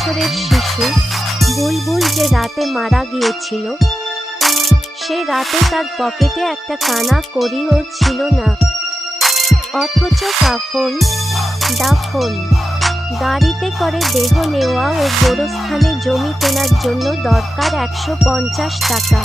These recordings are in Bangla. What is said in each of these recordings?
বছরের শিশু বুলবুল যে রাতে মারা গিয়েছিল, সে রাতে তার পকেটে একটা কানা করিও ছিল না। অথচ কাফন, দাফন, গাড়িতে করে দেহ নেওয়া ও গোরস্থানে জমি কেনার জন্য দরকার একশো পঞ্চাশ টাকা।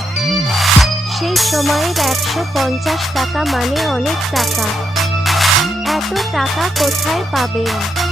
সেই সময়ের একশো পঞ্চাশ টাকা মানে অনেক টাকা। এত টাকা কোথায় পাবেন?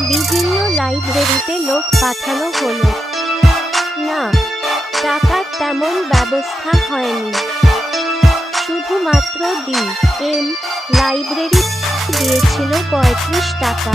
বিভিন্ন লাইব্রেরিতে লোক পাঠানো হলো। না, টাকার তেমন ব্যবস্থা হয়নি। শুধুমাত্র ডি এম লাইব্রেরি দিয়েছিল পঁয়ত্রিশ টাকা।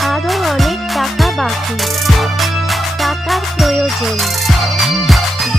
আরও অনেক টাকা বাকি। টাকার প্রয়োজন।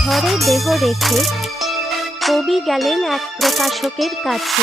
ঘরে দেহ রেখে কবি গেলেন এক প্রকাশকের কাছে।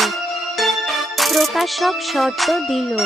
প্রকাশক শর্ত দিল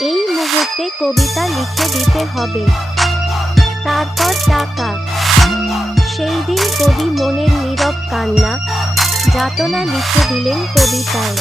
এই মুহূর্তে কবিতা লিখে দিতে হবে। তারপর টাকা। সেই দিন কবি মনের নীরব কান্না, যাতনা লিখে দিলেন কবিতায়।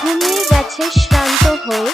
ঘুমিয়ে গেছে শ্রান্ত হয়ে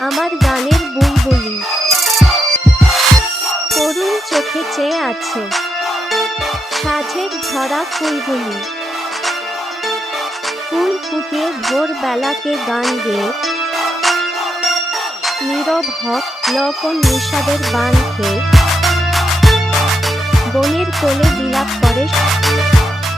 আমার গানের বুলবুলি। করুণ চোখে চেয়ে আছে, সাজের ঝরা ফুলগুলি। ফুল ফুটিয়ে ভোর বেলাকে গান গেয়ে নীরব হক লকন নিষাদের বান খেয়ে বনের কোলে বিলাপ করে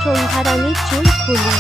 সন্ধ্যারানী চুল খুলি।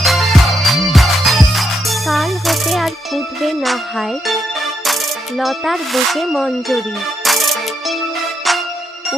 কাল হতে আর ফুটবে না হায় লতার বুকে মঞ্জরি।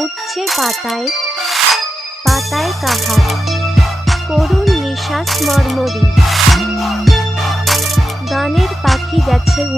উঠছে পাতায় পাতায় কাহার করুণ নিশ্বাস মর্মরি।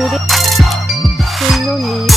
উড়ে শূন্য নীল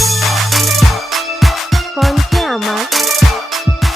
কণ্ঠে আমার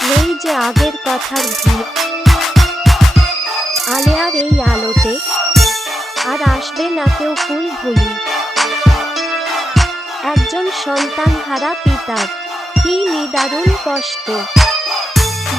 নেই যে আগের কথার ভিড়। আলেয়ার এই আলোতে আর আসবে না কেউ ফুল ভুলি একজন সন্তান হারা পিতার কি নিদারুণ কষ্ট।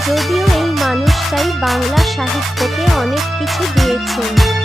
যদিও এই মানুষটাই বাংলা সাহিত্যকে অনেক কিছু দিয়েছেন।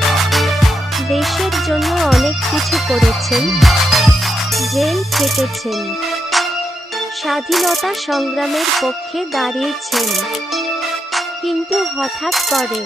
দেশের জন্য অনেক কিছু করেছেন, জেল কেটেছেন স্বাধীনতা সংগ্রামের পক্ষে দাঁড়িয়েছেন। কিন্তু হঠাৎ করে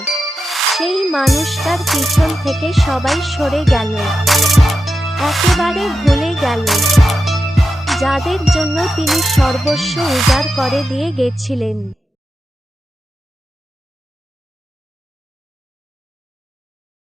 সেই মানুষটার পিছন থেকে সবাই সরে গেল, একেবারে ভুলে গেল। যাদের জন্য তিনি সর্বস্ব উজাড় করে দিয়ে গেছিলেন।